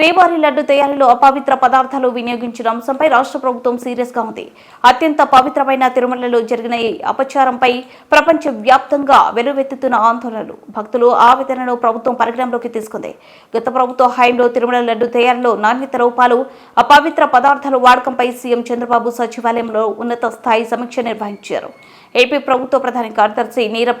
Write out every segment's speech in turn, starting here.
శ్రీవారి లడ్డు తయారీలో అపవిత్ర పదార్థాలు వినియోగించిన అంశంపై రాష్ట్ర ప్రభుత్వం సీరియస్గా ఉంది. అత్యంత పవిత్రమైన తిరుమలలో జరిగిన ఈ అపచారంపై ప్రపంచ వ్యాప్తంగా వెలువెత్తుతున్న ఆందోళనలు. భక్తులు ఆవేదనను ప్రభుత్వం పరిగణలోకి తీసుకుంది. గత ప్రభుత్వ హయాంలో తిరుమల లడ్డు తయారీలో నాణ్యత రూపాలు అపవిత్ర పదార్థాల వాడకంపై సీఎం చంద్రబాబు సచివాలయంలో ఉన్నత స్థాయి సమీక్ష నిర్వహించారు. ఏపీ ప్రభుత్వ ప్రధాన కార్యదర్శి నీరబ్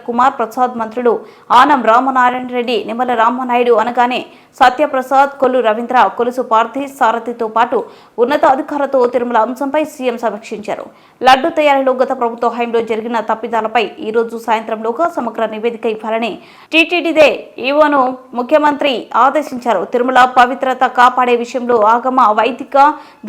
కుమార్ ప్రసాద్ మంత్రులు ఆనం రామనారాయణ రెడ్డి నిమ్మల రామనాయుడు అనగానే సత్యప్రసాద్ కొల్లు రవీంద్ర కొలుసు పార్థి సారథితో పాటు ఉన్నత అధికారులతో తిరుమల అంశంపై సీఎం సమీక్షించారు. లడ్డు తయారీలో గత ప్రభుత్వ హయాంలో జరిగిన తప్పిదాలపై ఈ రోజు సాయంత్రంలోగా సమగ్ర నివేదిక ఇవ్వాలని టీటీడీదే ఈవోను ముఖ్యమంత్రి ఆదేశించారు. తిరుమల పవిత్రత కాపాడే విషయంలో ఆగమ వైదిక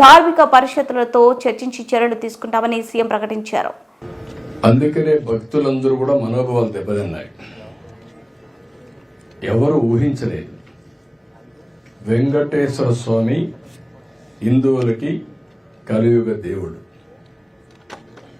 ధార్మిక పరిషత్తులతో చర్చించి చర్యలు తీసుకుంటామని సీఎం ప్రకటించారు. అందుకనే భక్తులందరూ కూడా మనోభావాలు దెబ్బతిన్నాయి. ఎవరు ఊహించలేదు. వెంకటేశ్వర స్వామి హిందువులకి కలియుగ దేవుడు.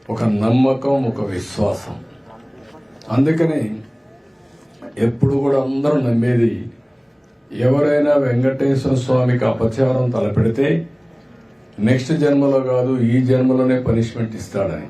ఒక నమ్మకం ఒక విశ్వాసం. అందుకని ఎప్పుడు కూడా అందరూ నమ్మేది ఎవరైనా వెంకటేశ్వర స్వామికి అపచారం తలపెడితే నెక్స్ట్ జన్మలో కాదు ఈ జన్మలోనే పనిష్మెంట్ ఇస్తాడని.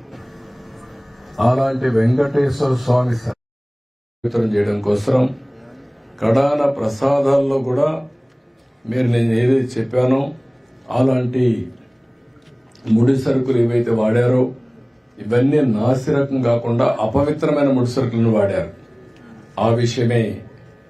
అలాంటి వెంకటేశ్వర స్వామి పవిత్రం చేయడం కోసం కడాన ప్రసాదాల్లో కూడా మీరు నేను ఏదైతే చెప్పానో అలాంటి ముడి సరుకులు ఏవైతే వాడారో ఇవన్నీ నాసిరకం కాకుండా అపవిత్రమైన ముడి సరుకులను వాడారు. ఆ విషయమే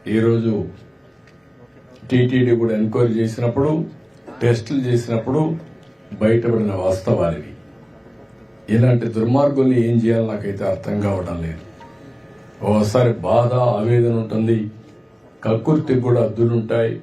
ఈరోజు టీటీడీ కూడా ఎంక్వైరీ చేసినప్పుడు టెస్టులు చేసినప్పుడు బయటపడిన వాస్తవాలివి. ఇలాంటి దుర్మార్గుల్ని ఏం చేయాలో నాకైతే అర్థం కావడం లేదు. ఓసారి బాధ ఆవేదన ఉంటుంది. కక్కుర్తికి కూడా అద్దులుంటాయి.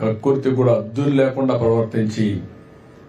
కక్కుర్తి కూడా అద్దులు లేకుండా ప్రవర్తించి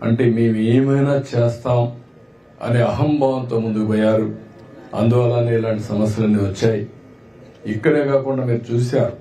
అంటే మేము ఏమైనా చేస్తాం అనే అహంభావంతో ముందుకు పోయారు. అందువల్లనే ఇలాంటి సమస్యలన్నీ వచ్చాయి. ఇక్కడే కాకుండా మీరు చూశారు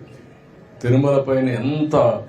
తిరుమల పైన ఎంత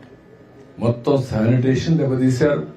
మొత్తం శానిటేషన్ దెబ్బతీశారు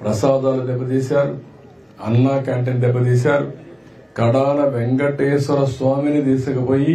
ప్రసాదాలు దెబ్బతీశారు అన్నా క్యాంటీన్ దెబ్బతీశారు. కడాల వెంకటేశ్వర స్వామిని తీసుకుపోయి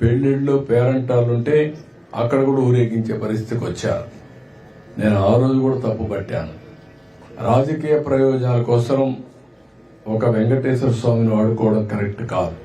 పెళ్ళిళ్ళు పేరంటాలుంటే అక్కడ కూడా ఊరేగించే పరిస్థితికి వచ్చారు. నేను ఆ రోజు కూడా తప్పు పట్టాను. రాజకీయ ప్రయోజనాల కోసం ఒక వెంకటేశ్వర స్వామిని వాడుకోవడం కరెక్ట్ కాదు.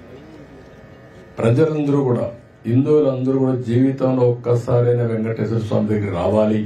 ప్రజలందరూ కూడా హిందువులందరూ కూడా జీవితంలో ఒక్కసారైనా వెంకటేశ్వర స్వామి దగ్గర రావాలి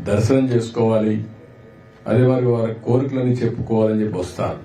దర్శనం చేసుకోవాలి అదే వారి వారి కోరికలని చెప్పుకోవాలని చెప్పి వస్తారు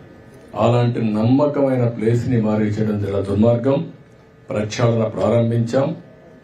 అలాంటి నమ్మకమైన ప్లేస్ని మారించడం చాలా దుర్మార్గం ప్రక్షాళన ప్రారంభించాం.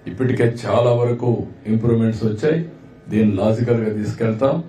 ఇప్పటికే చాలా వరకు ఇంప్రూవ్మెంట్స్ వచ్చాయి. దీన్ని లాజికల్గా తీసుకెళ్తాం.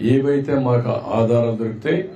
ఏవైతే మాకు ఆధారాలు దొరికితే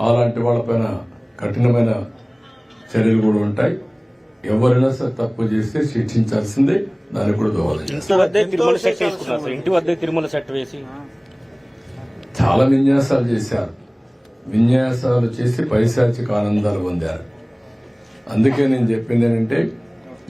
అలాంటి వాళ్ళపైన కఠినమైన చర్యలు కూడా ఉంటాయి. ఎవరైనా సరే తప్పు చేస్తే శిక్షించాల్సిందే. దానికి కూడా దోహదం ఇంటి తిరుమల ఇంటి వద్దే తిరుమల సెట్ వేసి. చాలా విన్యాసాలు చేశారు. విన్యాసాలు చేసి పైశాచిక ఆనందాలు పొందారు. అందుకే నేను చెప్పింది ఏంటంటే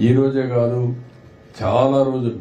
ఈరోజే కాదు చాలా రోజులు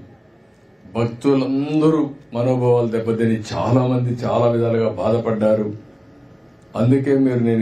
భక్తులందరూ మనోభావాలు దెబ్బతిని చాలా మంది చాలా విధాలుగా బాధపడ్డారు. అందుకే మీరు నేను